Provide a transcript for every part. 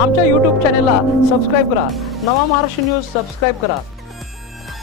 आमच्या यूट्यूब चॅनेलला सबस्क्राईब करा. नवा महाराष्ट्र न्यूज सबस्क्राईब करा.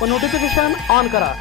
व नोटिफिकेशन ऑन करा.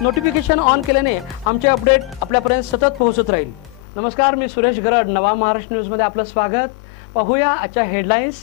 नोटिफिकेशन ऑन केल्याने आमचे अपडेट आपल्यापर्यंत सतत पोहोचत राहील. नमस्कार मी सुरेश गरड. नवा महाराष्ट्र न्यूजमध्ये आपलं स्वागत. पाहूया आजच्या हेडलाईन्स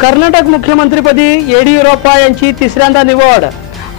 कर्नाटक मुख्यमंत्रीपदी येडियुरप्पा यांची तिसऱ्यांदा निवड.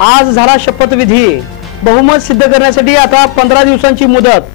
आज झाला शपथविधी. बहुमत सिद्ध करण्यासाठी आता पंधरा दिवसांची मुदत.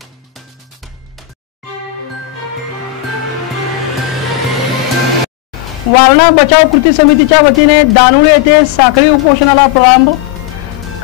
वारणा बचाव कृती समितीच्या वतीने दानुळे येथे साखळी उपोषणाला प्रारंभ.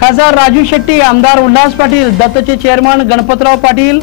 खासदार राजू शेट्टी आमदार उल्हास पाटील दत्तचे चेअरमन गणपतराव पाटील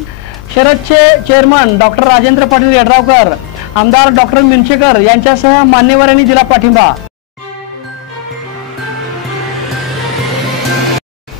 शरदचे चेअरमन डॉक्टर राजेंद्र पाटील यड्रावकर आमदार डॉक्टर मिंचेकर यांच्यासह मान्यवरांनी दिला पाठिंबा.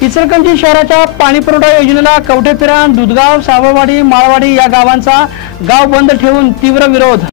इचलकरंजी शहराच्या पाणी पुरवठा योजनेला कवठेपिरान दुधगाव सावळवाडी माळवाडी या गावांचा गाव बंद ठेवून तीव्र विरोध.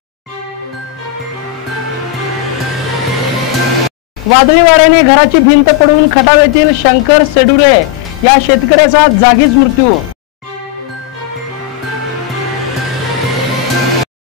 वादळी वाऱ्याने घराची भिंत पडून खटाव येथील शंकर सेडुरे या शेतकऱ्याचा जागीच मृत्यू.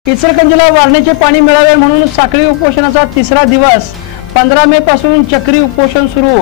इचलकंजीला वारणेचे पाणी मिळावे म्हणून साखळी उपोषणाचा तिसरा दिवस. पंधरा मे पासून चक्री उपोषण सुरू.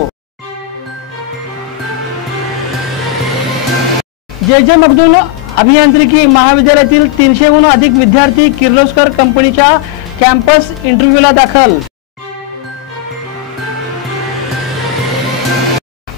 जे जे मखदूम अभियांत्रिकी महाविद्यालयातील तीनशेहून अधिक विद्यार्थी किर्लोस्कर कंपनीच्या कॅम्पस इंटरव्ह्यूला दाखल.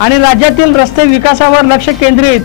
आणि राज्यातील रस्ते विकासावर लक्ष केंद्रित.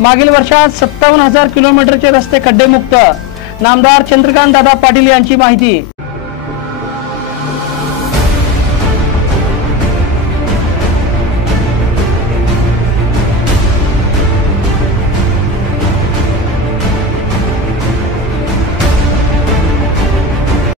मागील वर्षात सत्तावन्न हजार किलोमीटरचे रस्ते खड्डेमुक्त. नामदार चंद्रकांत दादा पाटील यांची माहिती.